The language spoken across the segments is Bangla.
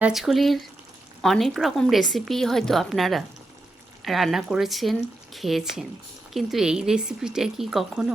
গাছগুলির অনেক রকম রেসিপি হয়তো আপনারা রান্না করেছেন, খেয়েছেন। কিন্তু এই রেসিপিটা কি কখনো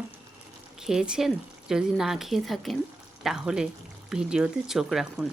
খেয়েছেন? যদি না খেয়ে থাকেন, তাহলে ভিডিওতে চোখ রাখুন।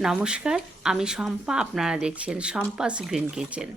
নমস্কার, আমি শম্পা, আপনারা দেখছেন Shampa's Green Kitchen.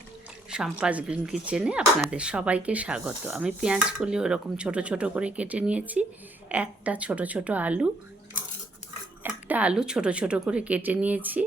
Shampa's Green কিচেনে আপনাদের সবাইকে স্বাগত। আমি পেঁয়াজ কলি ওরকম ছোট ছোট করে কেটে নিয়েছি। একটা ছোট ছোট আলু একটা আলু ছোট ছোট করে কেটে নিয়েছি,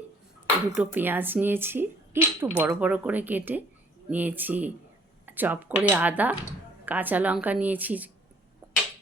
দুটো পেঁয়াজ নিয়েছি, একটু বড় বড় করে কেটে নিয়েছি, চপ করে আদা, কাঁচা লঙ্কা নিয়েছি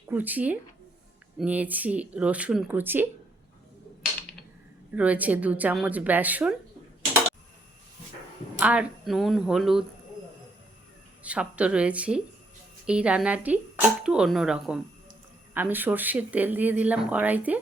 কুচিয়ে, নিয়েছি রসুন কুচি, রয়েছে দু চামচ বেসন আর নুন, হলুদ, সব তো রয়েছেই এই রান্নাটি একটু অন্যরকম। আমি সর্ষের তেল দিয়ে দিলাম কড়াইতে।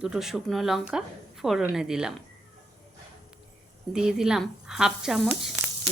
দুটো শুকনো লঙ্কা ফোড়নে দিলাম। দিয়ে দিলাম হাফ চামচ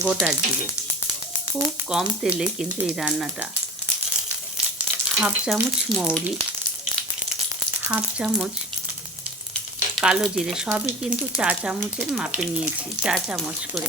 গোটা জিরে। খুব কম তেলে কিন্তু এই রান্নাটা। হাফ চামচ মৌরি, হাফ চামচ কালো জিরে, সবই কিন্তু চা চামচের মাপে নিয়েছি, চা চামচ করে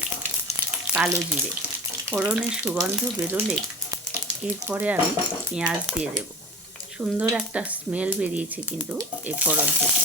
কালো জিরে। ফোড়নের সুগন্ধ বেরোলে এরপরে আমি পেঁয়াজ দিয়ে দেব। সুন্দর একটা স্মেল বেরিয়েছে কিন্তু এই ফোড়ন থেকে।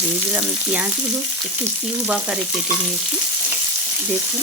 দিয়ে এই পেঁয়াজগুলো, একটু কিউব আকারে কেটে নিয়েছি। দেখুন,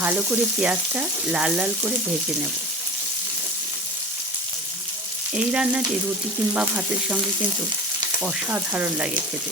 ভালো করে পেঁয়াজটা লাল লাল করে ভেজে নেব। এই রান্নাটি রুটি কিংবা ভাতের সঙ্গে কিন্তু অসাধারণ লাগে খেতে।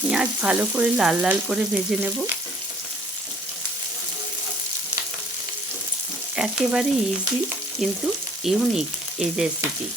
পেঁয়াজ ভালো করে লাল লাল করে ভেজে নেব। একেবারে ইজি কিন্তু ইউনিক এই রেসিপি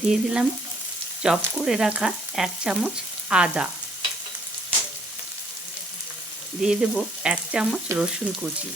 দিয়ে দিলাম চপ করে রাখা এক চামচ আদা। দিয়ে দেব এক চামচ রসুন কুচি।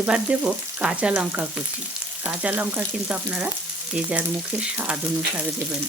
এবার দেব কাঁচা লঙ্কা কুচি। কাঁচা লঙ্কা কিন্তু আপনারা যে যার মুখের স্বাদ অনুসারে দেবেন।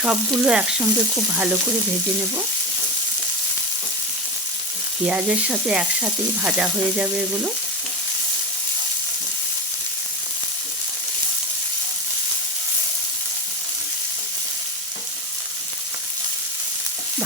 সবগুলো একসঙ্গে খুব ভালো করে ভেজে নেব। পেঁয়াজের সাথে একসাথেই ভাজা হয়ে যাবে এগুলো।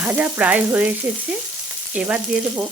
ভাজা প্রায় হয়ে এসেছে। এবার দিয়ে দেবো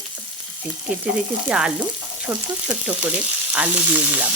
কেটে রেখেছি আলু, ছোট্ট ছোট্ট করে আলু দিয়ে দিলাম।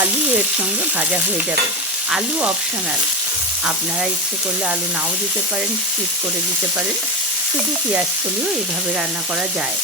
আলু এর সঙ্গে ভাজা হয়ে যাবে। আলু অপশনাল আপনারা ইচ্ছে করলে আলু নাও দিতে পারেন, স্কিপ করে দিতে পারেন। শুধু পেঁয়াজ করলেও এইভাবে রান্না করা যায়।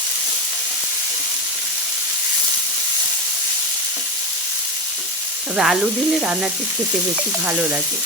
তবে আলু দিলে রান্নাটি খেতে বেশি ভালো লাগে।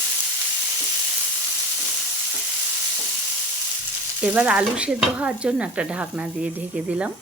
এবার আলু সেদ্ধ হওয়ার জন্য একটা ঢাকনা দিয়ে ঢেকে দিলাম।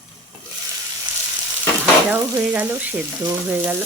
ভাজাও হয়ে গেল, সেদ্ধও হয়ে গেল।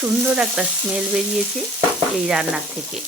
সুন্দর একটা স্মেল বেরিয়েছে এই রান্নার থেকে।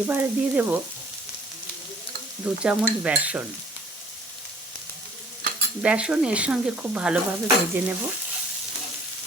এবারে দিয়ে দেব দু চামচ বেসন। বেসন এর সঙ্গে খুব ভালোভাবে ভেজে নেব।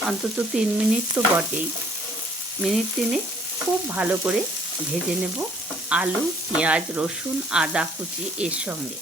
অন্তত তিন মিনিট তো বটেই। মিনিট তিনে খুব ভালো করে ভেজে নেব। আলু, পেঁয়াজ, রসুন, আদা কুচি এর সঙ্গে।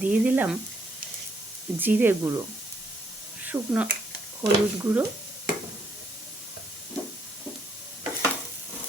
দিয়ে দিলাম জিরে গুঁড়ো, শুকনো হলুদ গুঁড়ো।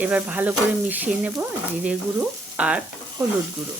এবার ভালো করে মিশিয়ে নেব জিরে গুঁড়ো আর হলুদ গুঁড়ো।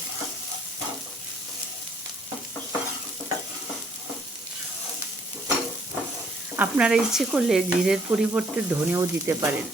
আপনারা ইচ্ছে করলে জিরের পরিবর্তে ধনেও দিতে পারেন।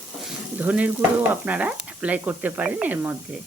ধনের গুঁড়োও আপনারা অ্যাপ্লাই করতে পারেন এর মধ্যে।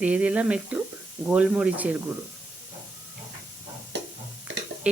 দিয়ে দিলাম একটু গোলমরিচের গুঁড়ো।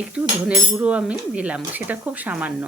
একটু ধনের গুঁড়ো আমি দিলাম, সেটা খুব সামান্য।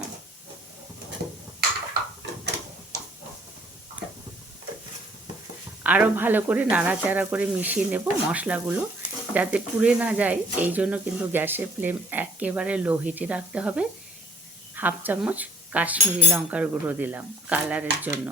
আরও ভালো করে নাড়াচাড়া করে মিশিয়ে নেব মশলাগুলো, যাতে পুড়ে না যায়। এই জন্য কিন্তু গ্যাসের ফ্লেম একেবারে লো হিটে রাখতে হবে। হাফ চামচ কাশ্মীরি লঙ্কার গুঁড়ো দিলাম কালারের জন্য।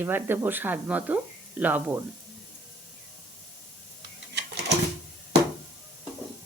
এবার দেবো স্বাদ মতো লবণ।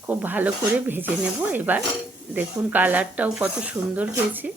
খুব ভালো করে ভেজে নেব। এবার দেখুন কালারটাও কত সুন্দর হয়েছে।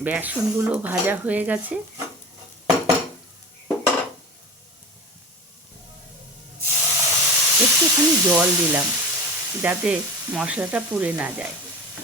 বেসনগুলো ভাজা হয়ে গেছে। একটুখানি জল দিলাম যাতে মশলাটা পুড়ে না যায়।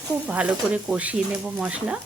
খুব ভালো করে কষিয়ে নেব মশলা।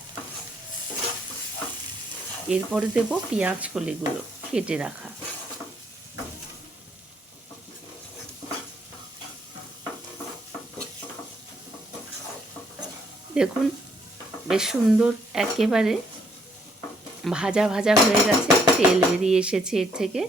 এরপরে দেব পেঁয়াজ কলিগুলো কেটে রাখা। দেখুন, বেশ সুন্দর একেবারে ভাজা ভাজা হয়ে গেছে, তেল বেরিয়ে এসেছে এর থেকে।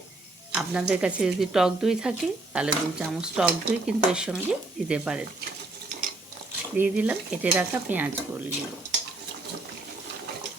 আপনাদের কাছে যদি টক দই থাকে, তাহলে দু চামচ টক দই কিন্তু এর সঙ্গে দিতে পারেন। দিয়ে দিলাম, কেটে রাখা পেঁয়াজ কলি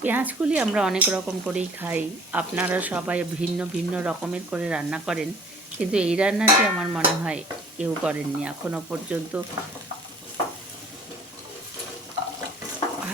পেঁয়াজ কলি আমরা অনেক রকম করেই খাই। আপনারা সবাই ভিন্ন ভিন্ন রকমের করে রান্না করেন, কিন্তু এই রান্নাটি আমার মনে হয় কেউ করেননি। এখনও পর্যন্ত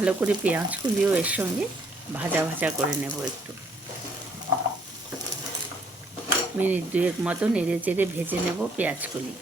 ভালো করে পেঁয়াজ কুলিও এর সঙ্গে ভাজা ভাজা করে নেব একটু। মিনিট দুয়েক মতো নেড়ে চেড়ে ভেজে নেব পেঁয়াজ কুলি।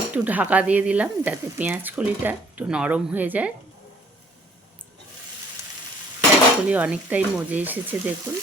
একটু ঢাকা দিয়ে দিলাম যাতে পেঁয়াজ কলিটা একটু নরম হয়ে যায়। পেঁয়াজ কলি অনেকটাই মজে এসেছে দেখুন।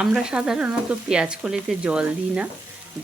আমরা সাধারণত পেঁয়াজ কলিতে জল দিই না।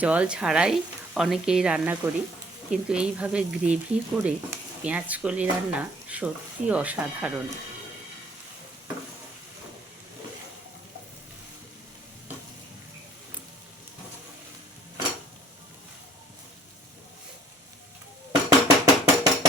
জল ছাড়াই অনেকেই রান্না করি। কিন্তু এইভাবে গ্রেভি করে পেঁয়াজ কলি রান্না সত্যি অসাধারণ।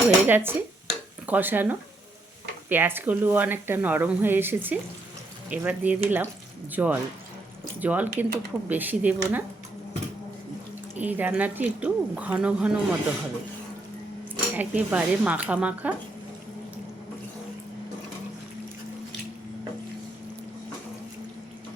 হয়ে গেছে কষানো। পেঁয়াজ পেঁয়াজগুলোও অনেকটা নরম হয়ে এসেছে। এবার দিয়ে দিলাম জল। জল কিন্তু খুব বেশি দেব না। এই রান্নাটি একটু ঘন ঘন মতো হবে। একেবারে মাখা মাখা।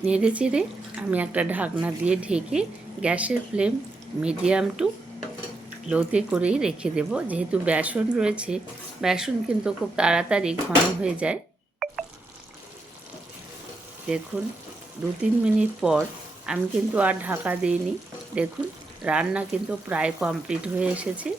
নেড়ে চেড়ে আমি একটা ঢাকনা দিয়ে ঢেকে গ্যাসের ফ্লেম মিডিয়াম টু লোতে করেই রেখে দেব। যেহেতু বেসন রয়েছে, বেসন কিন্তু খুব তাড়াতাড়ি ঘন হয়ে যায়। দেখুন দু তিন মিনিট পর আমি কিন্তু আর ঢাকা দিইনি। দেখুন, রান্না কিন্তু প্রায় কমপ্লিট হয়ে এসেছে।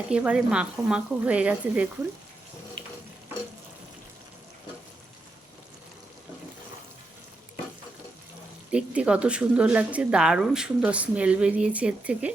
একেবারে মাখো মাখো হয়ে গেছে, দেখুন। দেখতে কত সুন্দর লাগছে, দারুণ সুন্দর স্মেল বেরিয়েছে এর থেকে।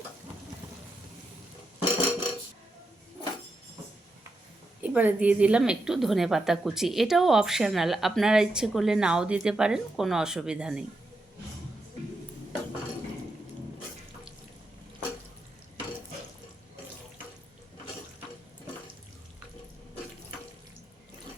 এবারে দিয়ে দিলাম একটু ধনে পাতা কুচি। এটাও অপশনাল আপনারা ইচ্ছে করলে নাও দিতে পারেন, কোনো অসুবিধা নেই।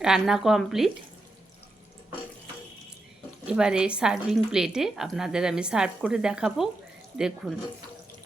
রান্না কমপ্লিট এবারে সার্ভিং প্লেটে আপনাদের আমি সার্ভ করে দেখাবো। দেখুন।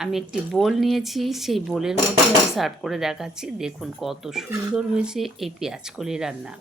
আমি একটি বোল নিয়েছি, সেই বোলের মধ্যে আমি সার্ভ করে দেখাচ্ছি। দেখুন কত সুন্দর হয়েছে এই পেঁয়াজ কলি রান্না।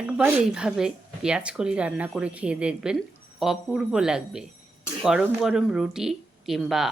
একবার এইভাবে পেঁয়াজ কলি রান্না করে খেয়ে দেখবেন অপূর্ব লাগবে। গরম গরম রুটি কিংবা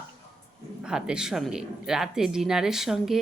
ভাতের সঙ্গে, রাতে ডিনারের সঙ্গে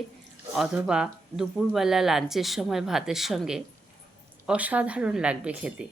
অথবা দুপুরবেলা লাঞ্চের সময় ভাতের সঙ্গে অসাধারণ লাগবে খেতে।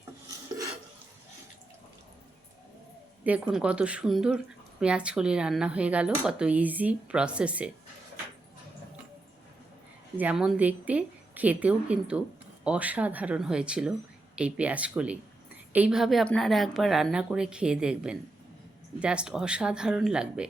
দেখুন কত সুন্দর পেঁয়াজ কলি রান্না হয়ে গেল, কত ইজি প্রসেসে যেমন দেখতে, খেতেও কিন্তু অসাধারণ হয়েছিল এই পেঁয়াজ কলি। এইভাবে আপনারা একবার রান্না করে খেয়ে দেখবেন, জাস্ট অসাধারণ লাগবে।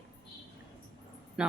না,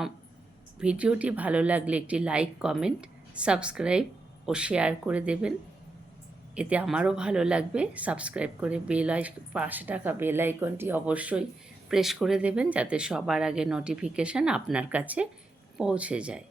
ভিডিওটি ভালো লাগলে একটি লাইক, কমেন্ট, সাবস্ক্রাইব ও শেয়ার করে দেবেন। এতে আমারও ভালো লাগবে। সাবস্ক্রাইব করে বেল আই, পাশে টাকা বেল আইকনটি অবশ্যই প্রেস করে দেবেন যাতে সবার আগে নোটিফিকেশান আপনার কাছে পৌঁছে যায়।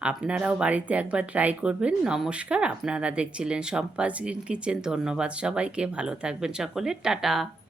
আপনারাও বাড়িতে একবার ট্রাই করবেন। নমস্কার, আপনারা দেখছিলেন সম্পাস গ্রিন কিচেন। ধন্যবাদ সবাইকে। ভালো থাকবেন সকলে। টাটা।